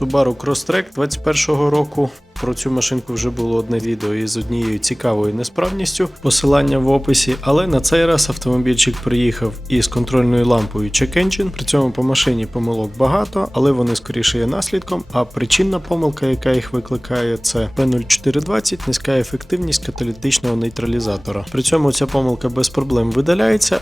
Subaru Crosstrek 21-го року. Про цю машинку вже було одне відео із однією цікавою несправністю, посилання в описі, але на цей раз автомобільчик приїхав із контрольною лампою Check Engine. При цьому по машині помилок багато, але вони скоріше є наслідком. А причинна помилка, яка їх викликає, це P0420, низька ефективність каталітичного нейтралізатора. При цьому ця помилка без проблем видаляється,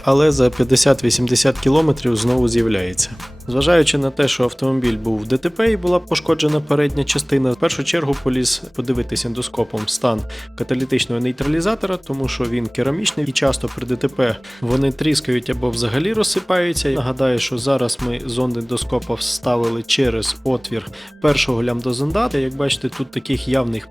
але за 50-80 км знову з'являється. Зважаючи на те, що автомобіль був в ДТП і була пошкоджена передня частина, в першу чергу поліз подивитися ендоскопом стан каталітичного нейтралізатора, тому що він керамічний і часто при ДТП вони тріскають або взагалі розсипаються. Нагадаю, що зараз ми зонд ендоскопа вставили через отвір першого лямбдозонда. Як бачите, тут таких явних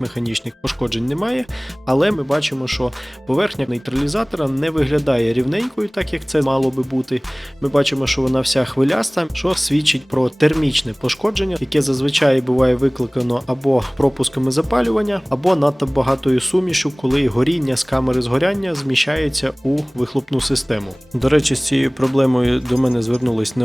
механічних пошкоджень немає, але ми бачимо, що поверхня нейтралізатора не виглядає рівненькою, так як це мало би бути. Ми бачимо, що вона вся хвиляста, що свідчить про термічне пошкодження, яке зазвичай буває викликано або пропусками запалювання, або надто багатою сумішю, коли горіння з камери згоряння зміщається у вихлопну систему. До речі, з цією проблемою до мене звернулись не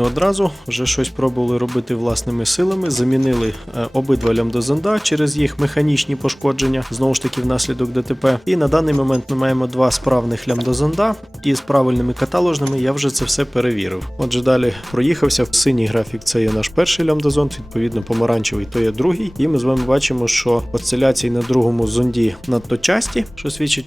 одразу. Вже щось пробували робити власними силами. Замінили е, обидва лямбдозонда через їх механічні пошкодження, знову ж таки внаслідок ДТП. І на даний момент ми маємо два справних лямбдозонда, і з правильними каталожними я вже це все перевірив. Отже, далі проїхався. в Синій графік це є наш перший лямбдозонд, відповідно, помаранчевий то є другий. І ми з вами бачимо, що осциляції на другому зонді надто часті, що свідчить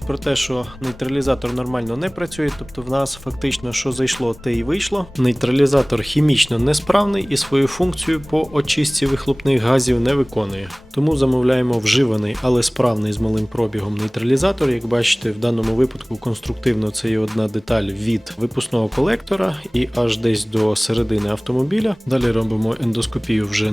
про те, що нейтралізатор нормально не працює. Тобто в нас фактично що зайшло, те і вийшло. Нейтралізатор хімічно несправний і свою функцію по очистці вихлопних газів не виконує. Тому замовляємо вживаний, але справний з малим пробігом нейтралізатор. Як бачите, в даному випадку конструктивно це є одна деталь від випускного колектора і аж десь до середини автомобіля. Далі робимо ендоскопію вже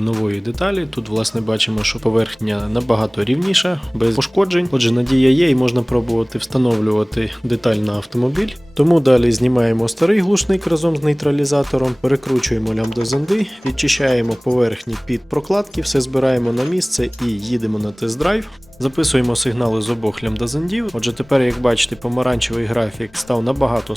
нової деталі. Тут, власне, бачимо, що поверхня набагато рівніша, без пошкоджень. Отже, надія є і можна пробувати встановлювати деталь на автомобіль. Тому далі знімаємо старий глушник разом з нейтралізатором, перекручуємо лямбдозонди, відчищаємо поверхні під прокладки, все збираємо на місце і їдемо на тест-драйв. Записуємо сигнали з обох лямбдозондів. Отже, тепер, як бачите, помаранчевий графік став набагато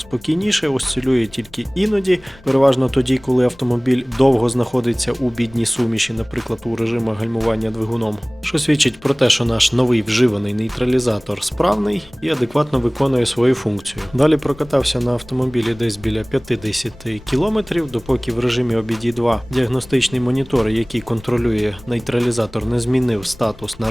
спокійніше, осцилює тільки іноді, переважно тоді, коли автомобіль довго знаходиться у бідній суміші, наприклад, у режимах гальмування двигуном, що свідчить про те, що наш новий вживаний нейтралізатор справний і адекватно виконує свою функцію. Далі прокатався на автомобілі десь біля 50 кілометрів, допоки в режимі OBD2 діагностичний монітор, який контролює нейтралізатор, не змінив статус на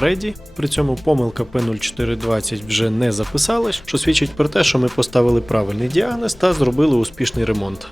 реді. При цьому помилка P0420 вже не записалась, що свідчить про те, що ми поставили правильний діагноз та зробили успішний ремонт.